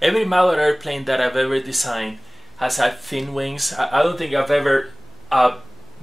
every model airplane that I've ever designed has had thin wings. I, don't think I've ever uh,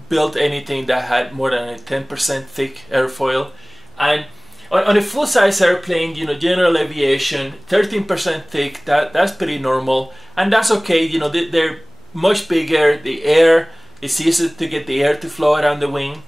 built anything that had more than a 10% thick airfoil. And on, on a full-size airplane, you know, general aviation, 13% thick, that, that's pretty normal. And that's okay, you know, they, they're much bigger, the air, it's easier to get the air to flow around the wing.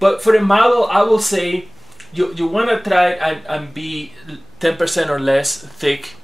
But for a model, I will say you, you want to try and, and be 10% or less thick.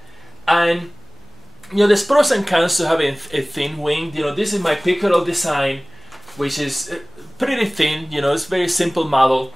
And, you know, there's pros and cons to having a thin wing. You know, this is my Picorel design, which is uh, pretty thin, you know, it's very simple model.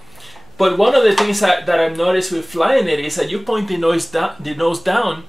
But one of the things that, that I've noticed with flying it is that you point the nose down, the nose down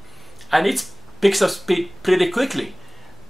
and it picks up speed pretty quickly.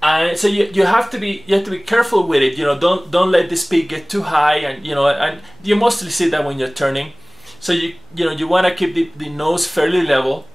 And so you, you have to be you have to be careful with it. You know, don't don't let the speed get too high, and you know, and you mostly see that when you're turning. So you you know you want to keep the, the nose fairly level.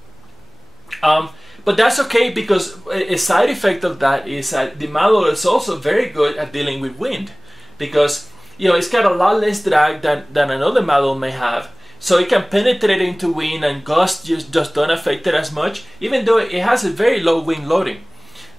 Um, but that's okay because a side effect of that is that the Mallard is also very good at dealing with wind because you know it's got a lot less drag than, than another Mallard may have. So it can penetrate into wind and gusts just, just don't affect it as much, even though it has a very low wing loading.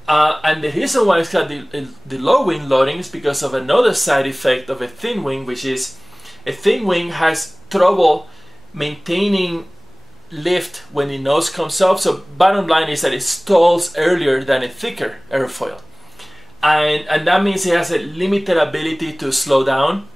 Uh, and the reason why it's got the, the low wing loading is because of another side effect of a thin wing, which is a thin wing has trouble maintaining lift when the nose comes up. So bottom line is that it stalls earlier than a thicker airfoil. And, and that means it has a limited ability to slow down.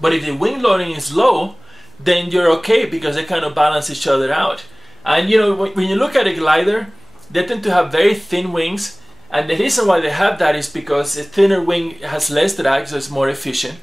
But if the wing loading is low, then you're okay because they kind of balance each other out. And you know, when, when you look at a glider, they tend to have very thin wings and the reason why they have that is because a thinner wing has less drag, so it's more efficient.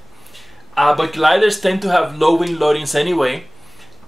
Uh, but gliders tend to have low wing loadings anyway,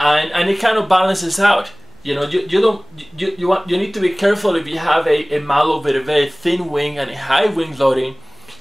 and, and it kind of balances out. You know, you, you don't you, you want you need to be careful if you have a, a model with a very thin wing and a high wing loading,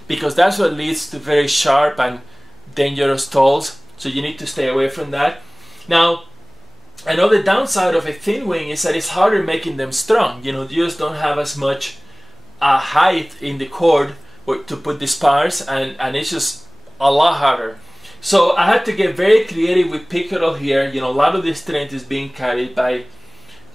because that's what leads to very sharp and dangerous stalls. So you need to stay away from that. Now, another downside of a thin wing is that it's harder making them strong. You know, you just don't have as much a height in the chord to put the spars and, and it's just a lot harder. So I had to get very creative with Picorel here. You know, a lot of this strength is being carried by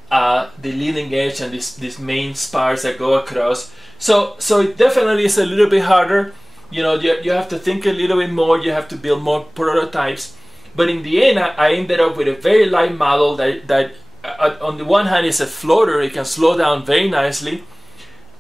uh, the leading edge and this, these main spars that go across. So, so it definitely is a little bit harder. You know, you, you have to think a little bit more. You have to build more prototypes. But in the end, I, I ended up with a very light model that, that uh, on the one hand is a floater. It can slow down very nicely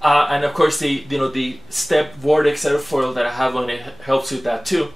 uh, and of course the you know the step vortex airfoil that I have on it helps with that too.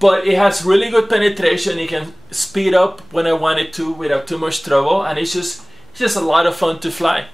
But it has really good penetration. It can speed up when I want it to without too much trouble, and it's just it's just a lot of fun to fly.